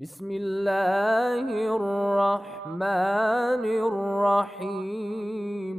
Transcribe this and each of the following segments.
بسم الله الرحمن الرحيم.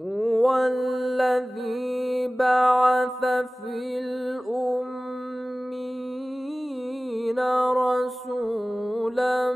هو الذي بعث في الأمين رسولا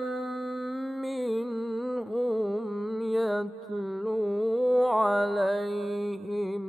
منهم يتلو عليهم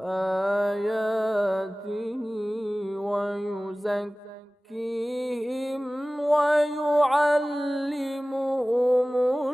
آياته. ويعلمهم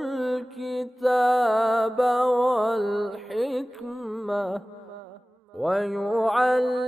الكتاب والحكمة ويعلمهم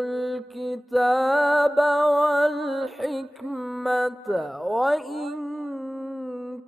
الكتاب والحكمة وإن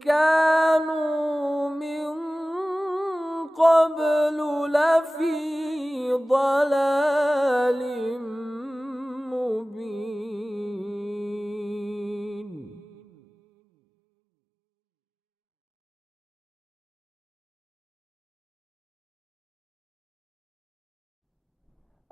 كانوا من قبل لفي ضلال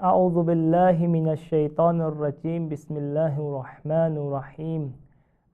أعوذ بالله من الشيطان الرجيم. بسم الله الرحمن الرحيم.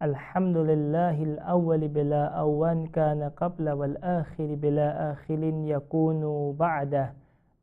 الحمد لله الأول بلا أول كان قبل والآخر بلا آخر يكون بعده.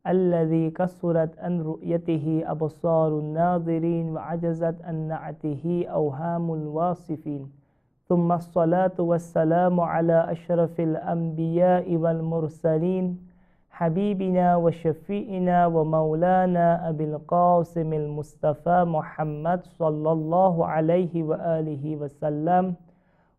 الذي كسرت عن رؤيته أبصار الناظرين وعجزت عن نعته أوهام الواصفين. ثم الصلاة والسلام على أشرف الأنبياء والمرسلين. حبيبنا وشفيئنا ومولانا أبي القاسم المصطفى محمد صلى الله عليه وآله وسلم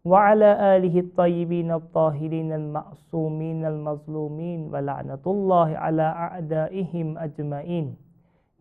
وعلى آله الطيبين الطاهرين المعصومين المظلومين ولعنة الله على أعدائهم أجمعين.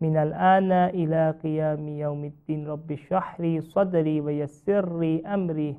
من الآن إلى قيام يوم الدين رب اشرح لي صدري ويسر لي أمري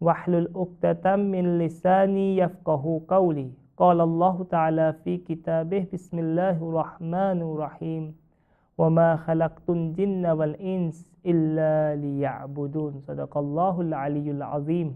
واحلل عقدة من لساني يفقه قولي. قال الله تعالى في كتابه بسم الله الرحمن الرحيم وما خلقت الجن والإنس إلا ليعبدون صدق الله العلي العظيم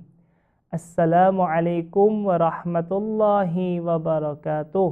السلام عليكم ورحمة الله وبركاته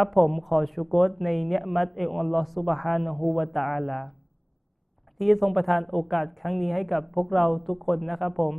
ครับผมขอชุกรในเนืมัดเอกอัลลอฮฺซุบฮานะฮูวะตะอาลา ที่ทรงประทานโอกาสครั้งนี้ให้กับพวกเราทุกคนนะครับผม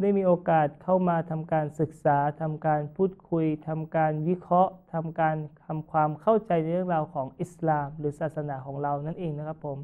ได้มีโอกาสเข้ามาทำการศึกษาทำการพูดคุยทำการวิเคราะห์ทำการทำความเข้าใจในเรื่องราวของอิสลาม หรือศาสนาของเรานั่นเองนะครับผม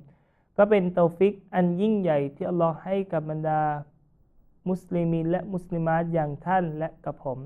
ก็เป็นเตาฟิกอันยิ่งใหญ่ที่อัลลอฮ์ให้กับบรรดา มุสลิมีและมุสลิมาตอย่างท่านและกับผม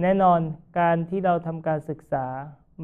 แน่นอนการที่เราทำการศึกษา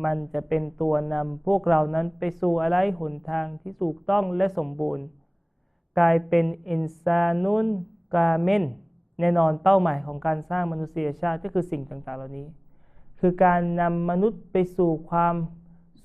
มันจะเป็นตัวนำพวกเรานั้นไปสู่อะไรหนทางที่ถูกต้องและสมบูรณ์ กลายเป็นอินซานุนกาเมน แน่นอนเป้าหมายของการสร้างมนุษยชาติก็คือสิ่งต่างๆ เหล่านี้ คือการนำมนุษย์ไปสู่ความ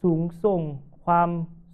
สูงส่ง ความ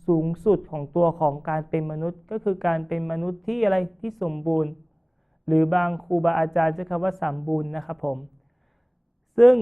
สูงสุดของตัวของการเป็นมนุษย์ ก็คือการเป็นมนุษย์ที่อะไรที่สมบูรณ์ หรือบางครูบาอาจารย์ใช้คำว่าสมบูรณ์นะครับผม ซึ่ง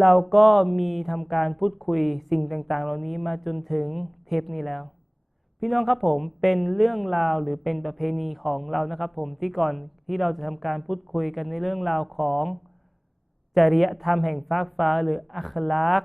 เราก็มีทำการพูดคุยสิ่งต่างๆ เหล่านี้มาจนถึงเทปนี้แล้ว พี่น้องครับผมเป็นเรื่องราวหรือเป็นประเพณีของเรานะครับ ผมที่ก่อนที่เราจะทำการพูดคุยกันในเรื่องราวของจริยธรรมแห่งฟากฟ้า หรืออัคลัก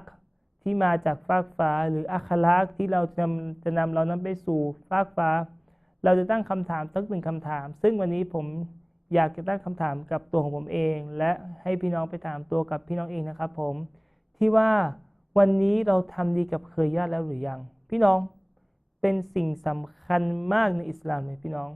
ที่มาจากฟากฟ้า หรืออัคลักที่เราจะนำจะนำเรานั้นไปสู่ฟากฟ้า เราจะตั้งคำถามสักหนึ่งคำถาม ซึ่งวันนี้ผมอยากจะตั้งคำถามกับตัวของผมเอง และให้พี่น้องไปถามตัวกับพี่น้องเองนะครับ ผมที่ว่าวันนี้เราทำดีกับเคยญาติแล้วหรือยัง พี่น้อง เป็นสิ่งสำคัญมากในอิสลามเลยพี่น้อง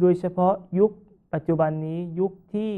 โดยเฉพาะยุคปัจจุบันนี้ยุคที่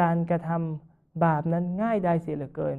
การกระทำบาปนั้นง่ายได้เสียเหลือเกิน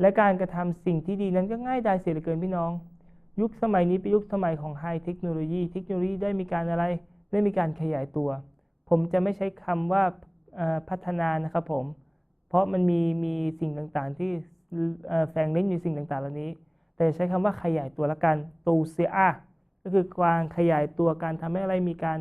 และการกระทำสิ่งที่ดีนั้นก็ง่ายได้เสียเหลือเกินพี่น้อง ยุคสมัยนี้เป็นยุคสมัยของไฮเทคโนโลยี เทคโนโลยีได้มีการอะไร ได้มีการขยายตัว ผมจะไม่ใช้คำว่าพัฒนานะครับผม เพราะมันมีมีสิ่งต่างๆ ที่แฝงเล่นอยู่สิ่งต่างๆเหล่านี้ แต่ใช้คำว่าขยายตัวละกันตูเซีย ก็คือการขยายตัวการทำให้อะไรมีการ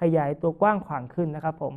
ขยายตัวกว้างขวางขึ้นนะครับผม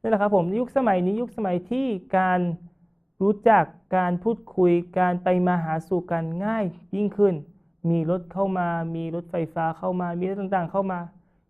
นี่แหละครับผมยุคสมัยนี้ยุคสมัยที่การรู้จักการพูดคุยการไปมาหาสู่กันง่ายยิ่งขึ้น มีรถเข้ามา มีรถไฟฟ้าเข้ามา มีอะไรต่างๆ เข้ามา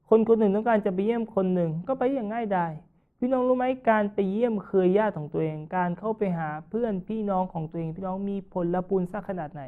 คนคนหนึ่งต้องการจะไปเยี่ยมคนหนึ่งก็ไปอย่างง่ายดายพี่น้องรู้ไหมการไปเยี่ยมเคยญาติของตัวเอง การเข้าไปหาเพื่อนพี่น้องของตัวเอง พี่น้องมีผลบุญสักขนาดไหน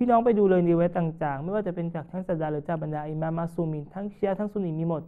พี่น้องไปดูเลยในเว็บต่างๆ ไม่ว่าจะเป็นจากทั้งสัดาหรือจากบรรดาอิมามาซูมินทั้งเชียร์ทั้งซุนีมีหมด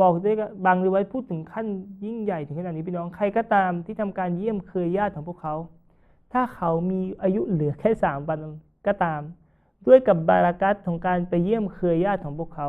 บอกด้วยกับบางรีไว้พูดถึงขั้นยิ่งใหญ่ถึงขนาดนี้พี่น้องใครก็ตามที่ทำการเยี่ยมเคยญาติของพวกเขา ถ้าเขามีอายุเหลือแค่สามวันก็ตาม ด้วยกับบารากัตของการไปเยี่ยมเคยญาติของพวกเขา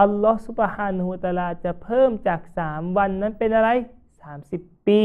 อัลลอฮฺสุบฮานะฮูตะลาจะเพิ่มจากสามวันนั้นเป็นอะไรสามสิบปี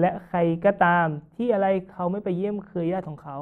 และใครก็ตามที่อะไรเขาไม่ไปเยี่ยมเคยญาติของเขา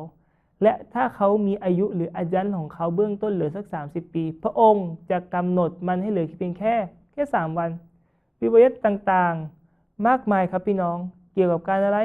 และถ้าเขามีอายุหรืออายันของเขาเบื้องต้นเหลือสัก 30 ปี พระองค์จะกำหนดมันให้เหลือเพียงแค่แค่ 3 วันวิวยัตต่างๆ มากมายครับพี่น้องเกี่ยวกับการอะไร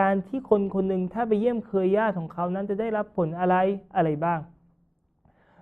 การที่คนคนหนึ่งถ้าไปเยี่ยมเคยญาติของเขานั้นจะได้รับผลอะไรอะไรบ้าง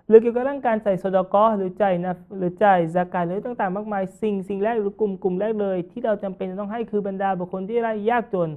หรือเกี่ยวกับเรื่องการใส่โซดากอหรือใจนะหรือจ่ายสกาหรือต่างๆ มากมาย สิ่งสิ่งแรกหรือกลุ่มกลุ่มแรกเลย ที่เราจำเป็นจะต้องให้คือบรรดาบุคคลที่ไรยากจน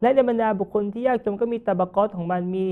และในบรรดาบุคคลที่ยากจนก็มีตะบกอของมันมี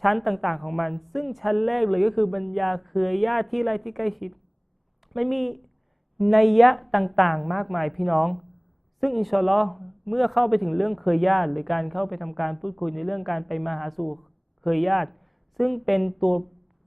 ชั้นต่างๆของมัน ซึ่งชั้นแรกเลยก็คือบรรดาเครือญาติที่ไร้ที่ใกล้ชิด ไม่มีนัยยะต่างๆ มากมายพี่น้อง ซึ่งอินชอลอเมื่อเข้าไปถึงเรื่องเคยญาติ หรือการเข้าไปทำการพูดคุยในเรื่องการไปมาหาสู่เคยญาติ ซึ่งเป็นตัว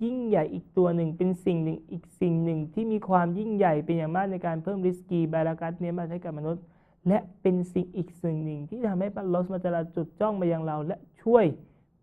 ยิ่งใหญ่อีกตัวหนึ่งเป็นสิ่งหนึ่งอีกสิ่งหนึ่งที่มีความยิ่งใหญ่เป็นอย่างมากในการเพิ่มริสกีบารากัตเนี้ยมาให้กับมนุษย์ และเป็นสิ่งอีกสิ่งหนึ่งที่ทำให้อัลลอสุบฮาตาลาจุดจ้องมายังเรา และช่วย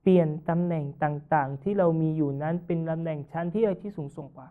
เปลี่ยนตำแหน่งต่างๆ ที่เรามีอยู่นั้นเป็นตำแหน่งชั้นที่ที่สูงส่งกว่า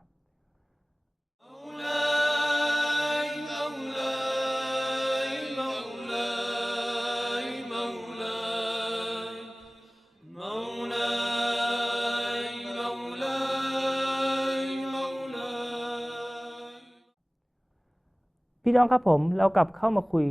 พี่น้องครับผมเรากลับเข้ามาคุย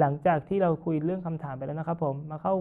หลังจากที่เราคุยเรื่องคำถามไปแล้วนะครับผมมาเข้า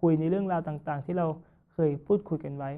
คุยในเรื่องราวต่างๆ ที่เราเคยพูดคุยกันไว้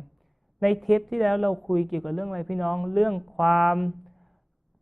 ในเทปที่แล้วเราคุยเกี่ยวกับเรื่องอะไรพี่น้องเรื่องความ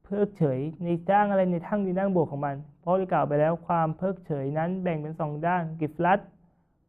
เพิกเฉยในด้านอะไรในทั้งในด้านบวกของมัน เพราะได้กล่าวไปแล้วความเพิกเฉยนั้นแบ่งเป็นสองด้านกิฟลัต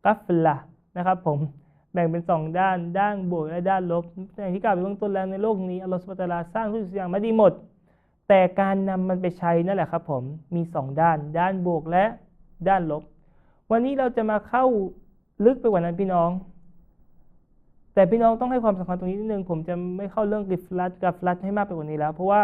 กัฟละนะครับผมแบ่งเป็นสองด้านด้านบวกและด้านลบอย่างที่กล่าวไปเบื้องต้นแล้วในโลกนี้อัลลอฮฺสุบตาลาสร้างทุกสิ่งอย่างมาดีหมด แต่การนำมันไปใช้นั่นแหละครับผมมีสองด้าน ด้านบวกและด้านลบ วันนี้เราจะมาเข้า ลึกไปกว่านั้นพี่น้อง แต่พี่น้องต้องให้ความสำคัญตรงนี้นิดนึง ผมจะไม่เข้าเรื่องกิฟลัดกับฟลัดให้มากไปกว่านี้แล้ว เพราะว่า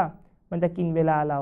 มันจะกินเวลาเรา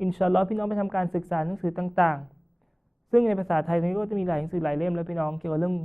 อินชาอัลลอฮ์พี่น้องไปทำการศึกษาหนังสือต่างๆ ซึ่งในภาษาไทยตรงนี้ก็จะมีหลายหนังสือหลายเล่มแล้วพี่น้องเกี่ยวกับเรื่อง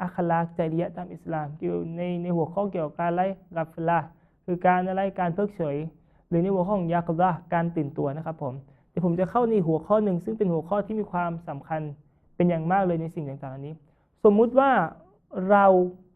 อัคลากจริยะตามอิสลาม เกี่ยวในในหัวข้อเกี่ยวกับการไล่กัฟลาคือการอะไรการเพิกเฉย หรือในหัวข้อของยากบะการตื่นตัวนะครับผมเดี๋ยวผมจะเข้าในหัวข้อหนึ่งซึ่งเป็นหัวข้อที่มีความสำคัญเป็นอย่างมากเลยในสิ่งต่างๆอันนี้ สมมุติว่าเรา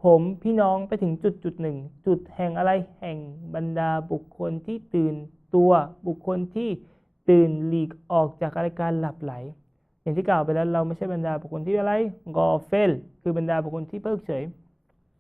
ผมพี่น้องไปถึงจุดจุดหนึ่งจุดแห่งอะไรแห่งบรรดาบุคคลที่ตื่นตัวบุคคลที่ตื่นหลีกออกจากอาการหลับไหล อย่างที่กล่าวไปแล้วเราไม่ใช่บรรดาบุคคลที่อะไรกอเฟลคือบรรดาบุคคลที่เพิกเฉย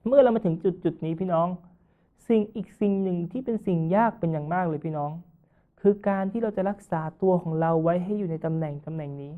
เมื่อเรามาถึงจุดจุดนี้พี่น้อง สิ่งอีกสิ่งหนึ่งที่เป็นสิ่งยากเป็นอย่างมากเลยพี่น้อง คือการที่เราจะรักษาตัวของเราไว้ให้อยู่ในตำแหน่งตำแหน่งนี้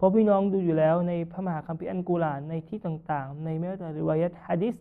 เพราะพี่น้องดูอยู่แล้วในพระมหาคัมภีร์อันกุรอานในที่ต่างๆ ในเมตตาริวายัตฮะดิษ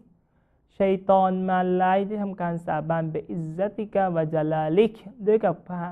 ชัยตอนมาไลายได้ทำการสาบานเบอิซัติกาวะจาลาลิกด้วยกับพระ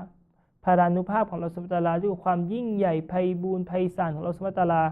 พารานุภาพของเราสมตาลาด้วยความยิ่งใหญ่ไพบูรย์ไพศาลของเราสมตาลา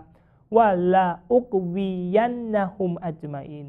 ว่าละอุกวียันนะฮุมอัจมาอิน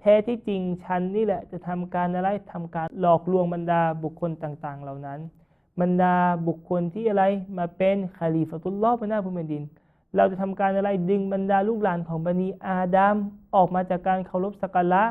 แท้ที่จริงฉันนี่แหละจะทำการอะไรทำการหลอกลวงบรรดาบุคคลต่างๆ เหล่านั้น บรรดาบุคคลที่อะไรมาเป็นคาลีฟตุลลอฮ์บนหน้าภูมิแผ่นดิน เราจะทำการอะไรดึงบรรดาลูกหลานของบันีอาดัมออกมาจากการเคารพสักการะ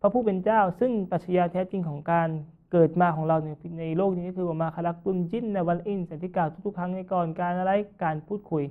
พระผู้เป็นเจ้า ซึ่งปรัชญาแท้จริงของการเกิดมาของเราในในโลกนี้ก็คือว่ามาคาลักตุนจินในวันอินสันติกาทุกๆครั้งในก่อนการอะไรการพูดคุย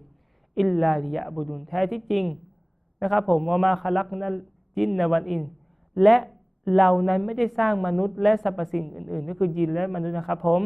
อิลลาลิยะบุดุนแท้ที่จริงนะครับผมว่ามาคาลักนั้นจินในวันอิน และเรานั้นไม่ได้สร้างมนุษย์และสรรพสิ่งอื่น ๆ ก็คือยินและมนุษย์นะครับผม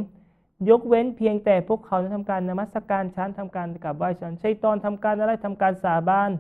ยกเว้นเพียงแต่พวกเขาจะทำการนมัสการฉันทำการกราบไหว้ฉันชัยตอนทำการอะไรทำการสาบาน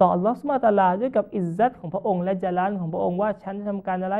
ต่อลอสุบฮาตาลาด้วยกับอิซซัตของพระองค์และจาลานของพระองค์ว่าฉันทำการอะไร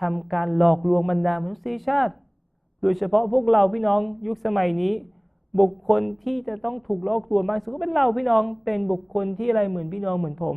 ทำการหลอกลวงบรรดามนุษยชาติ โดยเฉพาะพวกเราพี่น้องยุคสมัยนี้ บุคคลที่จะต้องถูกหลอกลวงมากสุดก็เป็นเราพี่น้องเป็นบุคคลที่อะไรเหมือนพี่น้องเหมือนผม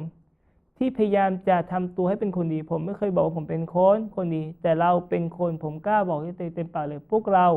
ที่พยายามจะทำตัวให้เป็นคนดี ผมไม่เคยบอกว่าผมเป็นคนคนดี แต่เราเป็นคนผมกล้าบอกให้เต็มปากเลยพวกเรา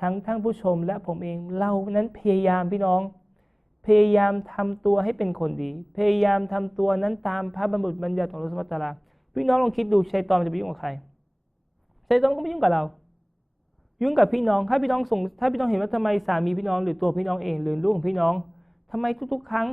ทั้งทั้งผู้ชมและผมเองเรานั้นพยายามพี่น้อง พยายามทำตัวให้เป็นคนดี พยายามทำตัวนั้นตามพระบัญญัติบัญญัติของอัสุบฮานตะอาลาพี่น้องลองคิดดูชัยตอนจะไปยุ่งกับใครชัยตอนก็ไม่ยุ่งกับเรา ยุ่งกับพี่น้องถ้าพี่น้องส่งถ้าพี่น้องเห็นว่าทำไมสามีพี่น้องหรือตัวพี่น้องเองหรือลูกของพี่น้องทำไมทุกๆ ครั้ง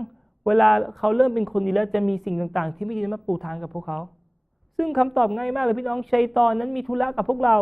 เวลาเขาเริ่มเป็นคนดีแล้วจะมีสิ่งต่างๆ ที่ไม่ดีมาปูทางกับพวกเขา ซึ่งคำตอบง่ายมากเลยพี่น้องชัยตอนนั้นมีธุระกับพวกเรา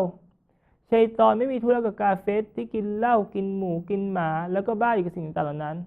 ชัยตอนไม่มีธุระกับกาเฟสที่กินเหล้ากินหมูกินหมา แล้วก็บ้าอยู่กับสิ่งต่างๆเหล่านั้น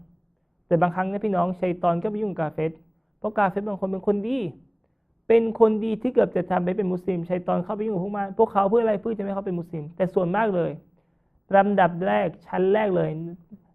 แต่บางครั้งนะพี่น้องชัยตอนก็ไปยุ่งกาเฟสเพราะกาเฟสบางคนเป็นคนดี เป็นคนดีที่เกือบจะทำไปเป็นมุสลิมชัยตอนเข้าไปยุ่งกับพวกมันพวกเขาเพื่ออะไรเพื่อจะไม่ให้เขาเป็นมุสลิม แต่ส่วนมากเลยลำดับแรกชั้นแรกเลย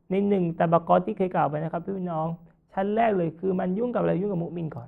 ในหนึ่งตะบากอที่เคยกล่าวไปนะครับพี่น้อง ชั้นแรกเลยคือมันยุ่งกับอะไรยุ่งกับมุมินก่อน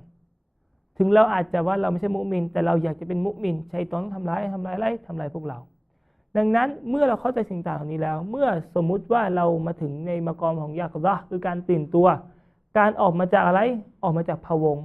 ถึงเราอาจจะว่าเราไม่ใช่มุมินแต่เราอยากจะเป็นมุมินชัยตอนทำร้ายทำร้ายอะไรทำร้ายพวกเรา ดังนั้นเมื่อเราเข้าใจสิ่งต่างเหล่านี้แล้ว เมื่อสมมุติว่าเรามาถึงในมากรของยากรอคือการตื่นตัว การออกมาจากอะไรออกมาจากภวง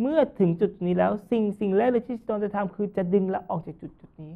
เมื่อถึงจุดนี้แล้วสิ่งสิ่งแรกเลยที่ชัยตอนจะทำคือจะดึงเราออกจากจุดจุดนี้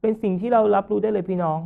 เป็นสิ่งที่เรารับรู้ได้เลยพี่น้อง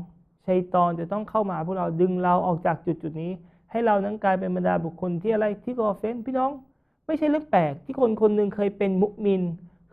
ชัยตอนจะต้องเข้ามาพวกเราดึงเราออกจากจุดจุดนี้ ให้เรานั้นกลายเป็นบรรดาบุคคลที่อะไรที่กอเฟนพี่น้อง ไม่ใช่เรื่องแปลกที่คนคนหนึ่งเคยเป็นมุมิน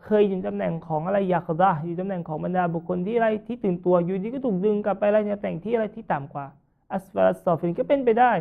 เคยอยู่ตำแหน่งของอะไรยาคดาอยู่ตำแหน่งของบรรดาบุคคลที่อะไรที่ตื่นตัวอยู่ดีก็ถูกดึงกลับไปอะไรในตำแหน่งที่อะไรที่ต่ำกว่า อัสฟารัสอฟินก็เป็นไปได้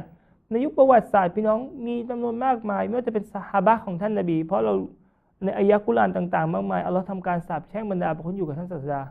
ในยุคประวัติศาสตร์พี่น้องมีจำนวนมากมายไม่ว่าจะเป็นสหาบะของท่านนบี เพราะเราในอายะกุรานต่างๆ มากมายอัลลอฮ์ทำการสาปแช่งบรรดาบุคคลอยู่กับท่านศาสดา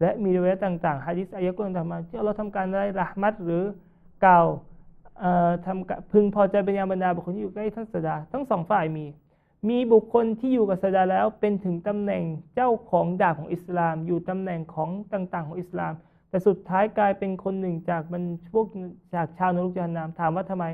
และมีเริวายะห์ต่างๆฮะดิษอายะกุรานต่างๆมาที่อัลลอฮ์ทำการได้รหมัดหรือกล่าวเอ่อทำพึงพอใจเป็นยังบรรดาบุคคลที่อยู่ใกล้ท่านศาสดาทั้งสองฝ่ายมี มีบุคคลที่อยู่กับศาดาแล้วเป็นถึงตำแหน่งเจ้าของดาบของอิสลาม อยู่ตำแหน่งของต่างๆ ของอิสลาม แต่สุดท้ายกลายเป็นคนหนึ่งจากบรรพวกจากชาวนรกจาหนามถามว่าทำไม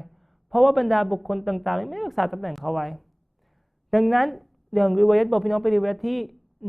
เพราะว่าบรรดาบุคคลต่างๆ ไม่รักษาตำแหน่งเขาไว้ ดังนั้นอย่างริวายะห์บอกพี่น้องเป็นริวายะห์ที่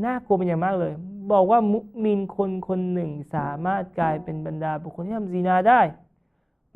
น่ากลัวเป็นอย่างมากเลย บอกว่ามุมินคนคนหนึ่งสามารถกลายเป็นบรรดาบุคคลที่ทำซีนาได้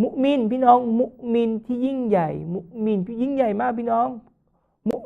มุมินพี่น้องมุมินที่ยิ่งใหญ่ มุมินที่ยิ่งใหญ่มากพี่น้อง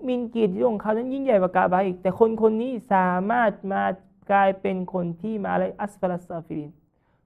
มินเกียรติยศของเขานั้นยิ่งใหญ่กว่ากาบาอีก แต่คนคนนี้สามารถมากลายเป็นคนที่มาอะไรอัสฟาลัสซาฟิริน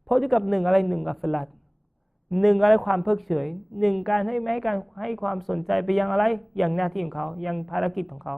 เพราะด้วยกับหนึ่งอะไรหนึ่งอัฟลัดหนึ่งอะไรความเพิกเฉยหนึ่งการให้ไม่ให้การให้ความสนใจไปยังอะไรอย่างหน้าที่ของเขายังภารกิจของเขา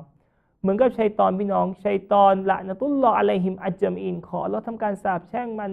เหมือนกับชัยตอนพี่น้องชัยตอนละนะตุลลออะลัยฮิมอัจจมอินขอเราทำการสาปแช่งมัน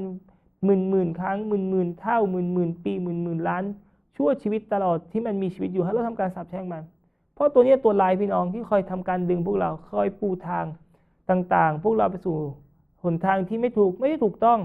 หมื่นหมื่นครั้งหมื่นหมื่นเท่าหมื่นหมื่นปีหมื่นหมื่นล้าน ชั่วชีวิตตลอดที่มันมีชีวิตอยู่ให้เราทำการสาปแช่งมัน ราะตัวนี้ตัวลายพี่น้องที่คอยทำการดึงพวกเราคอยปูทางต่างๆ พวกเราไปสู่หนทางที่ไม่ถูกไม่ได้ถูกต้อง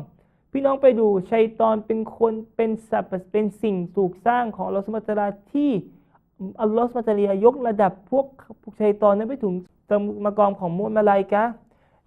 พี่น้องไปดูชัยตอนเป็นคนเป็นสัตว์เป็นสิ่งถูกสร้างของอัลลอฮฺสุบฮาตลาที่อัลลอฮฺสุบฮาตลายกระดับพวกพวกชัยตอนนั้นไปถึงตมมากรองของมวลมาลายกะห์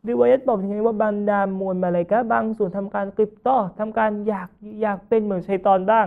ดิวายัตบอกถึงว่าบรรดามวลมาลายกะบางส่วนทำการกริบต้อทำการอยากอยากเป็นเหมือนชัยตอนบ้าง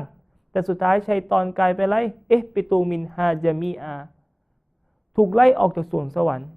แต่สุดท้ายชัยตอนกลายไปไรเอ๊ะปิตูมินฮาจามีอา ถูกไล่ออกจากสวนสวรรค์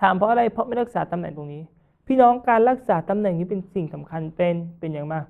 ถามเพราะอะไรเพราะไม่รักษาตำแหน่งตรงนี้ พี่น้องการรักษาตำแหน่งนี้เป็นสิ่งสำคัญเป็นเป็นอย่างมาก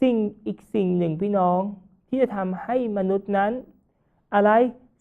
สิ่งอีกสิ่งหนึ่งพี่น้องที่จะทำให้มนุษย์นั้น อะไร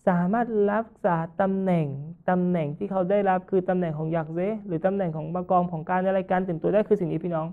สามารถรักษาตำแหน่งตำแหน่งที่เขาได้รับคือตำแหน่งของยักษ์เซหรือตำแหน่งของบากองของการอะไรการตื่นตัวได้คือสิ่งนี้พี่น้อง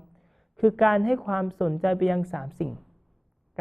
คือการให้ความสนใจไปยังสามสิ่ง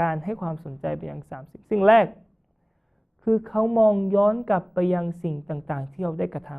การให้ความสนใจไปยังสามสิ่ง สิ่งแรก คือเขามองย้อนกลับไปยังสิ่งต่างๆ ที่เขาได้กระท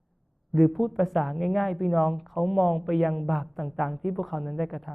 ำหรือพูดภาษาง่าย ๆ พี่น้องเขามองไปยังบาปต่างๆ ที่พวกเขานั้นได้กระท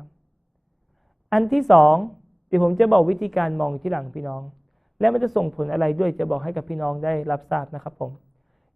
ำอันที่สองเดี๋ยวผมจะบอกวิธีการมองที่หลังพี่น้อง และมันจะส่งผลอะไรด้วยจะบอกให้กับพี่น้องได้รับทราบนะครับผม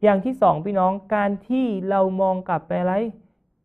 อย่างที่สองพี่น้องการที่เรามองกลับไปอะไร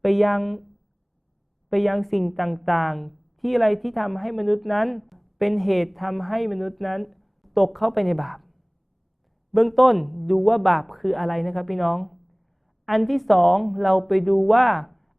ไปยังไปยังสิ่งต่างๆ ที่อะไรที่ทำให้มนุษย์นั้น เป็นเหตุทำให้มนุษย์นั้น ตกเข้าไปในบาป เบื้องต้นดูว่าบาปคืออะไรนะครับพี่น้อง อันที่สองเราไปดูว่า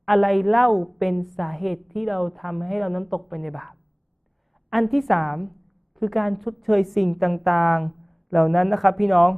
อะไรเล่าเป็นสาเหตุที่เราทำให้เรานั้นตกไปในบาป อันที่สามคือการชดเชยสิ่งต่างๆ เหล่านั้นนะครับพี่น้อง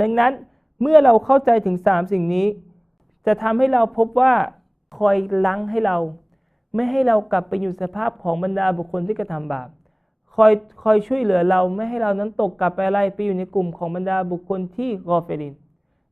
ดังนั้นเมื่อเราเข้าใจถึงสามสิ่งนี้ จะทำให้เราพบว่าคอยลังให้เรา ไม่ให้เรากลับไปอยู่สภาพของบรรดาบุคคลที่กระทำบาป คอยคอยช่วยเหลือเราไม่ให้เรานั้นตกกลับไปอะไรไปอยู่ในกลุ่มของบรรดาบุคคลที่กอเฟริน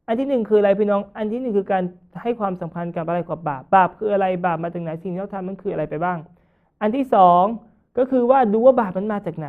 อันที่หนึ่งคืออะไรพี่น้อง อันที่หนึ่งคือการให้ความสำคัญกับอะไรกับบาป บาปคืออะไร บาปมาจากไหน สิ่งที่เราทำมันคืออะไรไปบ้าง อันที่สองก็คือว่าดูว่าบาปมันมาจากไหน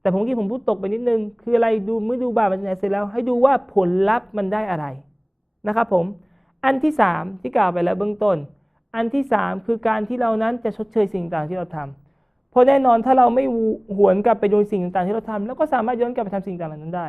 แต่ผมกี้ผมพูดตกไปนิดนึง คืออะไรดูเมื่อดูบาปมันจากไหนเสร็จแล้ว ให้ดูว่าผลลัพธ์มันได้อะไรนะครับผม อันที่สามที่กล่าวไปแล้วเบื้องต้น อันที่สามคือการที่เรานั้นจะชดเชยสิ่งต่างที่เราทำ เพราะแน่นอนถ้าเราไม่หวนกลับไปโดยสิ่งต่างๆที่เราทำแล้วก็สามารถย้อนกลับไปทำสิ่งต่างๆเหล่านั้นได้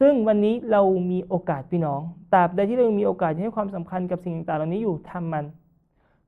ซึ่งวันนี้เรามีโอกาสพี่น้องตราบใดที่เรายังมีโอกาสให้ความสำคัญกับสิ่งต่างๆเหล่านี้อยู่ทำมัน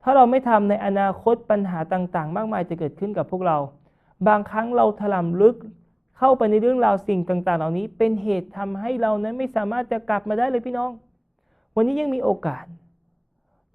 ถ้าเราไม่ทำในอนาคตปัญหาต่างๆ มากมายจะเกิดขึ้นกับพวกเรา บางครั้งเราถลำลึกเข้าไปในเรื่องราวสิ่งต่าง ๆ เหล่านี้ เป็นเหตุทำให้เรานั้นไม่สามารถจะกลับมาได้เลยพี่น้อง วันนี้ยังมีโอกาส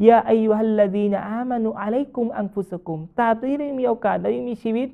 ยาอายุฮัลลดีนอามานุอะลัยกุมอังฟุสกุมตราบที่เรายังมีโอกาสเรายังมีชีวิต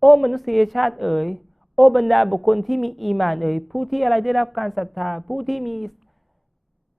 โอ้มนุษยชาติเอ๋ยโอ้บรรดาบุคคลที่มีอีมานเอ๋ยผู้ที่อะไรได้รับการศรัทธา ผู้ที่มี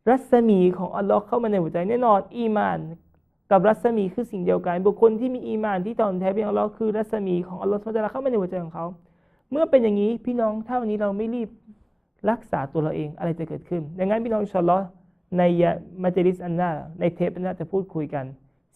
รัศมีของอัลลอฮ์เข้ามาในหัวใจแน่นอน อีมาน กับรัศมีคือสิ่งเดียวกัน บุคคลที่มีอีมานที่ตอนแท้เพียงอัลลอฮ์คือรัศมีของอัลลอฮ์สุบฮานะฮูวะตะอาลาเข้ามาในหัวใจของเขา เมื่อเป็นอย่างนี้พี่น้องถ้าวันนี้เราไม่รีบรักษาตัวเราเองอะไรจะเกิดขึ้นดังนั้นพี่น้องอินชาอัลลอฮ์ ในมัจลิสอันหน้าในเทปอันหน้าจะพูดคุยกัน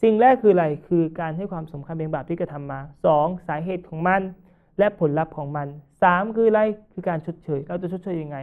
สิ่งแรกคืออะไรคือการให้ความสำคัญเป็นบาปที่กระทำมาสองสาเหตุของมัน และผลลัพธ์ของมันสามคืออะไรคือการชดเชย เราจะชดเชยยังไง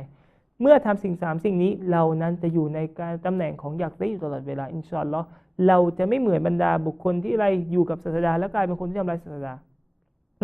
เมื่อทำสิ่งสามสิ่งนี้เรานั้นจะอยู่ในการตำแหน่งของอยากได้อยู่ตลอดเวลาอินชอัลลอเราจะไม่เหมือนบรรดาบุคคลที่อะไรอยู่กับศาสดา แล้วกลายเป็นคนที่ทำลายศาสดา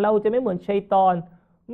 เราจะไม่เหมือนชัยตอน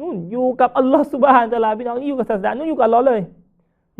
นู่นอยู่กับอัลลอฮ์สุบฮานตะอาลาพี่น้องนี่อยู่กับศาสดานู่นอยู่กับอัลลอฮ์เลย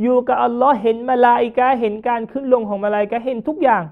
อยู่กับอัลลอฮ์เห็นมาลาอิกะเห็นการขึ้นลงของมาลาอิกะเห็นทุกอย่าง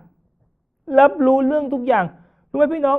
รับรู้เรื่องทุกอย่างรู้ไหมพี่น้อง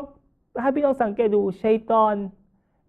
ถ้าพี่น้องสังเกตดูชัยตอน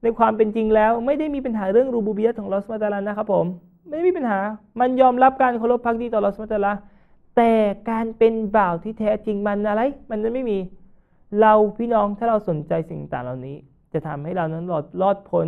ในความเป็นจริงแล้ว ไม่ได้มีปัญหาเรื่องรูบูบียะของลอสมาตาลานะครับผม ไม่ได้มีปัญหา มันยอมรับการเคารพพักดีต่อลอสมาตาลาแต่การเป็นบ่าวที่แท้จริงมันอะไร มันนั้นไม่มีเราพี่น้องถ้าเราสนใจสิ่งต่างเหล่านี้ จะทำให้เรานั้นรอดรอดพ้น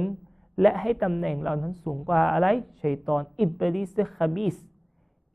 และให้ตำแหน่งเรานั้นสูงกว่าอะไรชัยตอนอิบริสคาบิส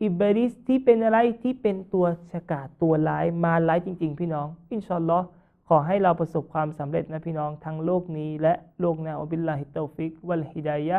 อิบริสที่เป็นอะไรที่เป็นตัวฉกาจตัวร้ายมาร้ายจริง ๆ พี่น้อง อินชอัลอขอให้เราประสบความสำเร็จนะพี่น้องทั้งโลกนี้และโลกหน้าอับิลลาฮิตตอฟิกวัลฮิดายะ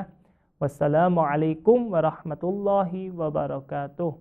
วัสสลามุอะลัยกุมวะเราะห์มะตุลลอฮิวะบะเราะกาตุฮ์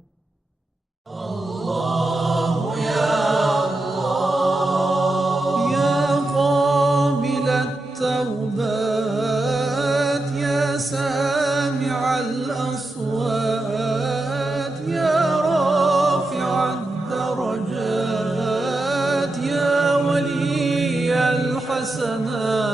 الدرجات يا ولي الحسنات